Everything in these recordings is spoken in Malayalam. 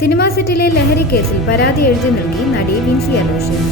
സിനിമാ സെറ്റിലെ ലഹരി കേസിൽ പരാതി എഴുതി നൽകി നടി വിൻസി അലോഷ്യസ്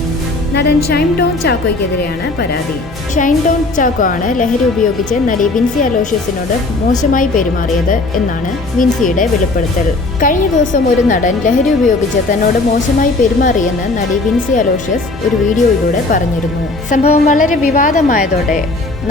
നടൻ ഷൈൻ ടോൺ ചാക്കോയ്ക്കെതിരെയാണ് പരാതി. ഷൈൻ ടോൺ ചാക്കോ ആണ് ലഹരി ഉപയോഗിച്ച് നടി വിൻസി അലോഷ്യസിനോട് മോശമായി പെരുമാറിയത് എന്നാണ് വിൻസിയുടെ വെളിപ്പെടുത്തൽ. കഴിഞ്ഞ ദിവസം ഒരു നടൻ ലഹരി ഉപയോഗിച്ച് തന്നോട് മോശമായി പെരുമാറിയെന്ന് നടി വിൻസി അലോഷ്യസ് ഒരു വീഡിയോയിലൂടെ പറഞ്ഞിരുന്നു. സംഭവം വളരെ വിവാദമായതോടെ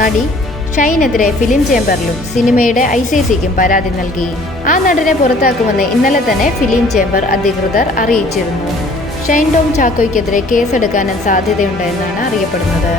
നടി ഷൈനെതിരെ ഫിലിം ചേംബറിലും സിനിമയുടെ ഐ സി സിക്കും പരാതി നൽകി. ആ നടനെ പുറത്താക്കുമെന്ന് ഇന്നലെ തന്നെ ഫിലിം ചേംബർ അധികൃതർ അറിയിച്ചിരുന്നു. ഷൈൻ ടോം ചാക്കോയ്ക്കെതിരെ കേസെടുക്കാനും സാധ്യതയുണ്ട് എന്നാണ് അറിയപ്പെടുന്നത്.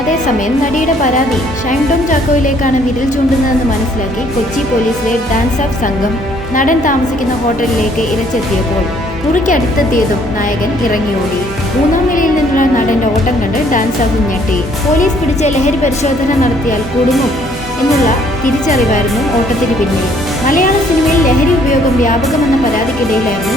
അതേസമയം നടിയുടെ പരാതി ഷൈൻ ടോം ചാക്കോയിലേക്കാണ് വിരൽ ചൂണ്ടുന്നതെന്ന് മനസ്സിലാക്കി കൊച്ചി പോലീസിലെ ഡാൻസ് ഓഫ് സംഘം നടൻ താമസിക്കുന്ന ഹോട്ടലിലേക്ക് ഇരച്ചെത്തിയപ്പോൾ മുറിക്ക് അടുത്തെത്തിയതും നായകൻ ഇറങ്ങിയോടി. മൂന്നാം നിലയിൽ നിന്നുള്ള നടന്റെ ഓട്ടം കണ്ട് ഡാൻസ് കുഞ്ഞട്ടി ഞെട്ടി പോലീസ് പിടിച്ച ലഹരി പരിശോധന നടത്തിയാൽ കുടുങ്ങും എന്നുള്ള തിരിച്ചറിവായിരുന്നു ഓട്ടത്തിന് പിന്നിൽ. മലയാള സിനിമയിൽ ലഹരി ഉപയോഗം വ്യാപകമെന്ന പരാതിക്കിടയിലായിരുന്നു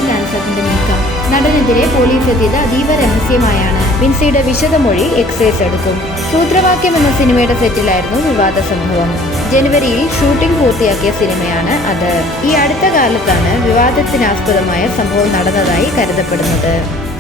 ഡാൻസറിന്റെ നീക്കം. നടനെതിരെ പോലീസ് എത്തിയത് അതീവ രഹസ്യമായാണ്. വിൻസിയുടെ വിശദമൊഴി എക്സൈസ് എടുക്കും. സൂത്രവാക്യം എന്ന സിനിമയുടെ സെറ്റിലായിരുന്നു വിവാദ സംഭവം ജനുവരിയിൽ ഷൂട്ടിംഗ് പൂർത്തിയാക്കിയ സിനിമയാണ് അത്. ഈ അടുത്ത കാലത്താണ് വിവാദത്തിനാസ്പദമായ സംഭവം നടന്നതായി കരുതപ്പെടുന്നത്.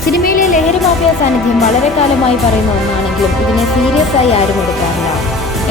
സിനിമയിലെ ലഹരിമാഫിയ സാന്നിധ്യം വളരെ കാലമായി പറയുന്ന ഒന്നാണെങ്കിലും ഇതിനെ സീരിയസ് ആയി ആരും എടുക്കാറില്ല.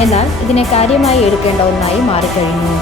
എന്നാൽ ഇതിനെ കാര്യമായി എടുക്കേണ്ട ഒന്നായി മാറിക്കഴിഞ്ഞു.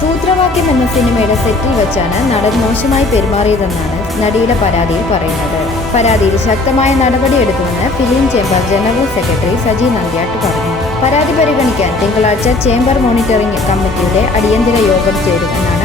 സൂത്രവാക്യം എന്ന സിനിമയുടെ സെറ്റിൽ വെച്ചാണ് നടൻ മോശമായി പെരുമാറിയതെന്നാണ് നടിയുടെ പരാതിയിൽ പറയുന്നത്. പരാതിയിൽ ശക്തമായ നടപടിയെടുക്കുമെന്ന് film chamber general secretary Saji Nandyatt പറഞ്ഞു. പരാതി പരിഗണിക്കാൻ തിങ്കളാഴ്ച ചേംബർ മോണിറ്ററിംഗ് കമ്മിറ്റിയുടെ അടിയന്തര യോഗം ചേരുമെന്നാണ്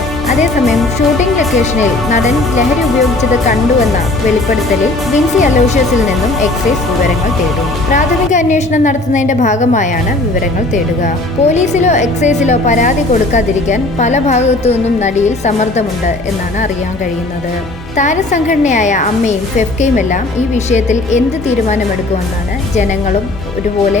അതേസമയം ഷൂട്ടിംഗ് ലൊക്കേഷനിൽ നടൻ ലഹരി ഉപയോഗിച്ചത് കണ്ടുവെന്ന വെളിപ്പെടുത്തലിൽ വിൻസി അലോഷ്യസിൽ നിന്നും എക്സൈസ് വിവരങ്ങൾ തേടും. പ്രാഥമിക അന്വേഷണം നടത്തുന്നതിന്റെ ഭാഗമായാണ് വിവരങ്ങൾ തേടുക. പോലീസിലോ എക്സൈസിലോ പരാതി കൊടുക്കാതിരിക്കാൻ പല ഭാഗത്തു നിന്നും നടിയിൽ സമ്മർദ്ദമുണ്ട് എന്നാണ് അറിയാൻ കഴിയുന്നത്. താരസംഘടനയായ അമ്മയും ഫെഫ്കയും എല്ലാം ഈ വിഷയത്തിൽ എന്ത് തീരുമാനമെടുക്കുമെന്നാണ് ജനങ്ങളും ഒരുപോലെ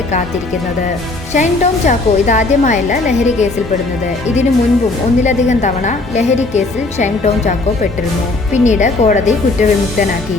കാത്തിരിക്കുന്നത്. ഷൈൻ ടോം ചാക്കോ ഇതാദ്യമായല്ല ലഹരി കേസിൽപ്പെടുന്നത്. ഇതിനു മുൻപും ഒന്നിലധികം തവണ ലഹരി കേസിൽ ഷൈൻ ടോം ചാക്കോ പെട്ടിരുന്നു. പിന്നീട് കോടതി കുറ്റവിമുക്തനാക്കി.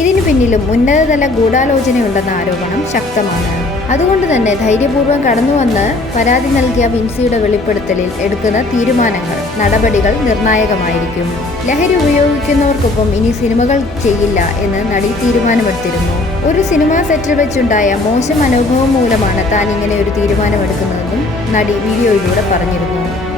ഇതിനു പിന്നിലും ഉന്നതതല ഗൂഢാലോചനയുണ്ടെന്ന ആരോപണം ശക്തമാണ്. അതുകൊണ്ട് തന്നെ ധൈര്യപൂർവം കടന്നുവന്ന് പരാതി നൽകിയ വിൻസിയുടെ വെളിപ്പെടുത്തലിൽ എടുക്കുന്ന തീരുമാനങ്ങൾ നടപടികൾ നിർണായകമായിരിക്കും. ലഹരി ഉപയോഗിക്കുന്നവർക്കൊപ്പം ഇനി സിനിമകൾ ചെയ്യില്ല എന്ന് നടി തീരുമാനമെടുത്തിരുന്നു. ഒരു സിനിമാ സെറ്റിൽ വെച്ചുണ്ടായ മോശം അനുഭവം മൂലമാണ് താൻ ഇങ്ങനെ ഒരു തീരുമാനമെടുക്കുന്നതെന്നും നടി വീഡിയോയിലൂടെ പറഞ്ഞിരുന്നു.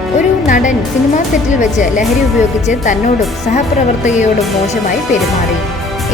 സിനിമാ സെറ്റിൽ വെച്ച് ലഹരി ഉപയോഗിച്ച് തന്നോടും സഹപ്രവർത്തകയോടും മോശമായി പെരുമാറി.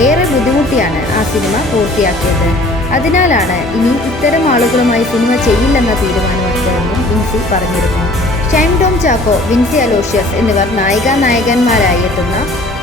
ഏറെ ബുദ്ധിമുട്ടിയാണ് ആ സിനിമ പൂർത്തിയാക്കിയത്. അതിനാലാണ് ഇനി ഇത്തരം ആളുകളുമായി സിനിമ ചെയ്യില്ലെന്ന തീരുമാനമെടുത്തതെന്നും വിൻസി പറഞ്ഞിരുന്നു. ഷൈം ടോം ചാക്കോ വിൻസി അലോഷ്യസ് എന്നിവർ നായികാ നായകന്മാരായി എത്തുന്ന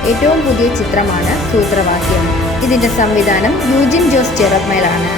ഏറ്റവും പുതിയ ചിത്രമാണ് സൂത്രവാക്യം. ഇതിന്റെ സംവിധാനം യൂജിൻ ജോസ് ചെറപ്മേലാണ്.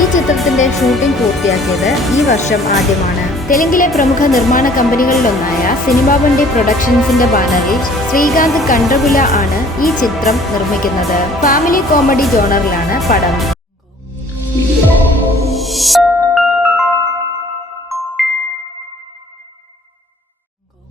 ഈ ചിത്രത്തിന്റെ ഷൂട്ടിംഗ് പൂർത്തിയാക്കിയത് ഈ വർഷം ആദ്യമാണ്. തെലുങ്കിലെ പ്രമുഖ നിർമ്മാണ കമ്പനികളിലൊന്നായ സിനിമാബണ്ടി പ്രൊഡക്ഷൻസിന്റെ ബാനറിൽ ശ്രീകാന്ത് കണ്ട്രകുല ആണ് ഈ ചിത്രം നിർമ്മിക്കുന്നത്. ഫാമിലി കോമഡി ജോണറിലാണ് പടം.